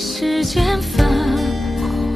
世间繁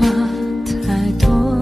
华太多，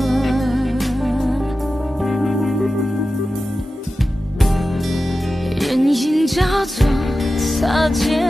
人影交错，擦肩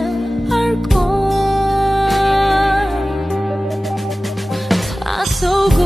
而过。他走过，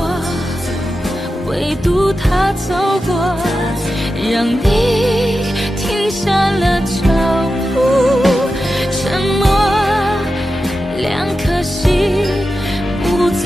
唯独他走过，让你停下了脚步。沉默，两颗心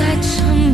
在沉。